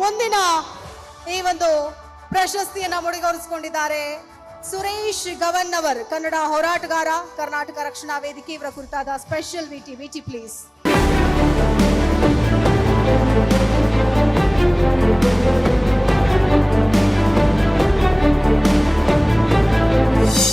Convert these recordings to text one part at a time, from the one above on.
ಮುಂದಿನ ಈ ಒಂದು ಪ್ರಶಸ್ತಿಯನ್ನ ಮುಡಿಗೌರಿಸಿಕೊಂಡಿದ್ದಾರೆ ಸುರೇಶ್ ಗವನ್ನವರ್, ಕನ್ನಡ ಹೋರಾಟಗಾರ, ಕರ್ನಾಟಕ ರಕ್ಷಣಾ ವೇದಿಕೆ. ಇವರ ಕುರಿತಾದ special VT VT please.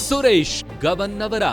Suresh Gavannavar,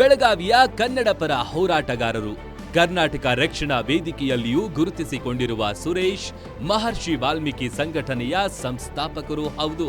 ಬೆಳಗಾವಿಯ ಕನ್ನಡ ಪರ ಹೋರಾಟಗಾರರು. ಕರ್ನಾಟಕ ರಕ್ಷಣಾ ವೇದಿಕೆಯಲ್ಲಿಯೂ ಗುರುತಿಸಿಕೊಂಡಿರುವ ಸುರೇಶ್, ಮಹರ್ಷಿ ವಾಲ್ಮೀಕಿ ಸಂಘಟನೆಯ ಸಂಸ್ಥಾಪಕರು ಹೌದು.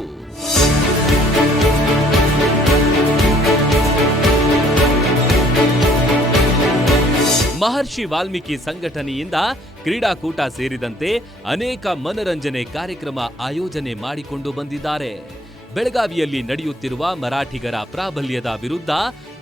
ಮಹರ್ಷಿ ವಾಲ್ಮೀಕಿ ಸಂಘಟನೆಯಿಂದ ಕ್ರೀಡಾಕೂಟ ಸೇರಿದಂತೆ ಅನೇಕ ಮನರಂಜನೆ ಕಾರ್ಯಕ್ರಮ ಆಯೋಜನೆ ಮಾಡಿಕೊಂಡು ಬಂದಿದ್ದಾರೆ. ಬೆಳಗಾವಿಯಲ್ಲಿ ನಡೆಯುತ್ತಿರುವ ಮರಾಠಿಗರ ಪ್ರಾಬಲ್ಯದ ವಿರುದ್ಧ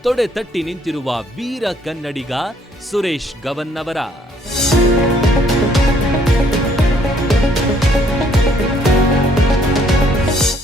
ತೊಡೆ ತಟ್ಟಿ ನಿಂತಿರುವ ವೀರ ಕನ್ನಡಿಗ ಸುರೇಶ್ ಗವನ್ನವರ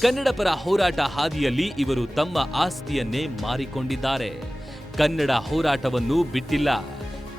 ಕನ್ನಡ ಪರ ಹೋರಾಟ ಹಾದಿಯಲ್ಲಿ ಇವರು ತಮ್ಮ ಆಸ್ತಿಯನ್ನೇ ಮಾರಿಕೊಂಡಿದ್ದಾರೆ. ಕನ್ನಡ ಹೋರಾಟವನ್ನು ಬಿಟ್ಟಿಲ್ಲ.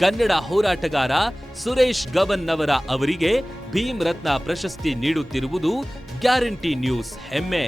ಕನ್ನಡ ಹೋರಾಟಗಾರ ಸುರೇಶ್ ಗವನ್ನವರ ಅವರಿಗೆ ಭೀಮ್ ರತ್ನ ಪ್ರಶಸ್ತಿ ನೀಡುತ್ತಿರುವುದು ಗ್ಯಾರಂಟಿ ನ್ಯೂಸ್ ಹೆಮ್ಮೆ.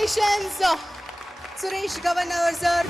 ಕಂಗ್ರ್ಯಾಚುಲೇಷನ್ಸ್ Suresh Governor, ಸರ್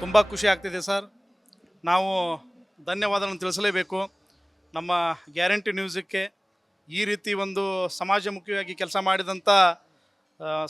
ತುಂಬ ಖುಷಿ ಆಗ್ತಿದೆ ಸರ್ ನಾವು ಧನ್ಯವಾದಗಳನ್ನು ತಿಳಿಸಲೇಬೇಕು. ನಮ್ಮ ಗ್ಯಾರಂಟಿ ನ್ಯೂಸಕ್ಕೆ ಈ ರೀತಿ ಒಂದು ಸಮಾಜಮುಖಿಯಾಗಿ ಕೆಲಸ ಮಾಡಿದಂಥ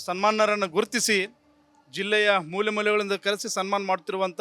ಸನ್ಮಾನರನ್ನು ಗುರುತಿಸಿ ಜಿಲ್ಲೆಯ ಮೂಲೆ ಮೂಲೆಗಳಿಂದ ಕರೆಸಿ ಸನ್ಮಾನ ಮಾಡ್ತಿರುವಂಥ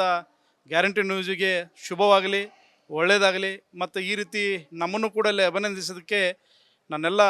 ಗ್ಯಾರಂಟಿ ನ್ಯೂಸಿಗೆ ಶುಭವಾಗಲಿ. ಒಳ್ಳೆಯದಾಗಲಿ ಮತ್ತು ಈ ರೀತಿ ನಮ್ಮನ್ನು ಕೂಡ ಅಲ್ಲಿ ಅಭಿನಂದಿಸೋದಕ್ಕೆ ನನ್ನೆಲ್ಲ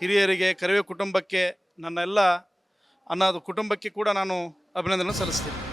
ಹಿರಿಯರಿಗೆ, ಕರಿವೆ ಕುಟುಂಬಕ್ಕೆ, ನನ್ನೆಲ್ಲ ಅನ್ನೋದು ಕುಟುಂಬಕ್ಕೆ ಕೂಡ ನಾನು ಅಭಿನಂದನೆ ಸಲ್ಲಿಸ್ತೀನಿ.